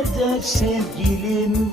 nerede sevgilim?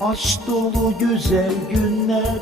Aşk dolu güzel günler.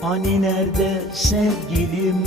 Hani nerede sevgilim?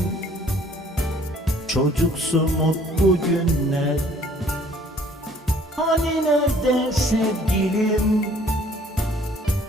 Çocuksu mutlu günler. Hani nerede sevgilim?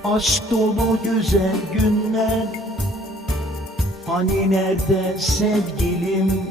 Aşk dolu güzel günler. Hani nerede sevgilim?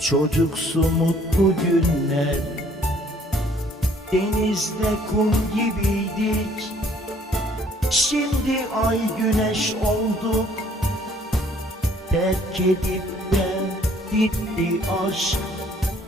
Çocuksu mutlu günler Denizde kum gibiydik. Şimdi ay güneş olduk Terk edip de gitti aşk.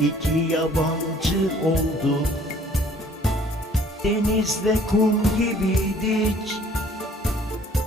İki yabancı olduk Denizde kum gibiydik.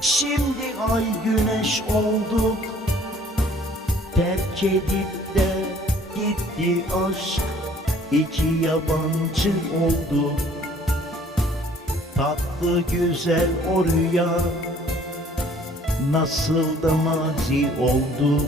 Şimdi ay güneş olduk. Terk edip de gitti aşk İki yabancı oldu. Tatlı güzel o rüya. Nasıl da mazi oldu.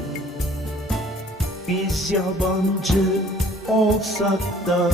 Biz yabancı olsak da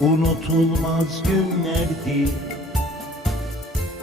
Unutulmaz günlerdi.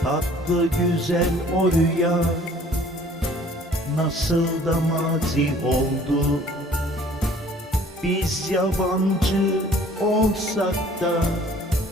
Tatlı güzel o rüya. Nasıl da mazi oldu. Biz yabancı olsak da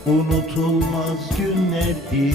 Unutulmaz günlerdi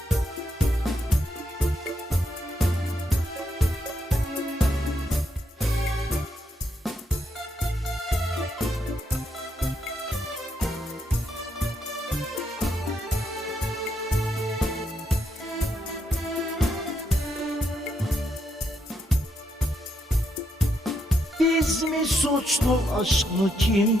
suçlu aşk mı kim?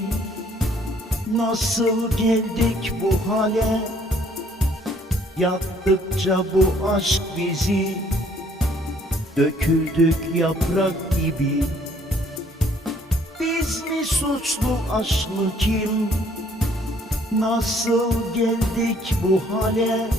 Nasıl geldik bu hale? Yaktıkça bu aşk bizi Döküldük yaprak gibi Biz mi suçlu aşk mı kim? Nasıl geldik bu hale?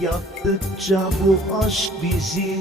Yaktıkça bu aşk bizi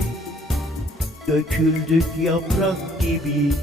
Döküldük yaprak gibi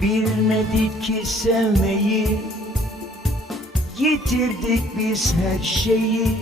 Bilmedik ki sevmeyi. Yitirdik biz her şeyi.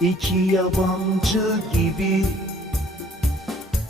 İki yabancı gibi.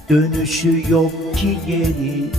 Dönüşü yok ki geri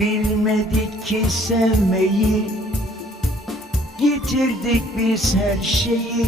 Bilmedik ki sevmeyi. Yitirdik biz her şeyi.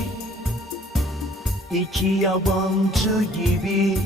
İki yabancı gibi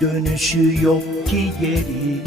Dönüşü yok ki geri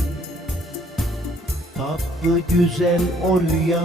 Tatlı güzel o rüya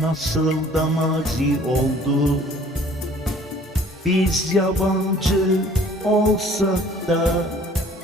Nasıl da mazi oldu. Biz yabancı olsak da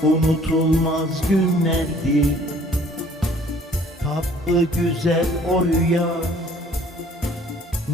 Unutulmaz günlerdi. Tatlı güzel o rüya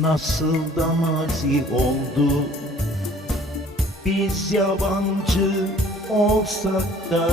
Nasıl da mazi oldu. Biz yabancı olsak da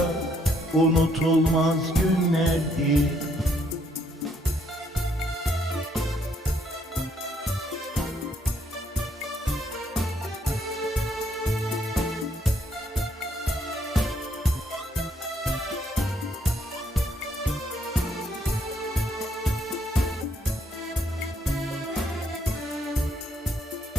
Unutulmaz günlerdi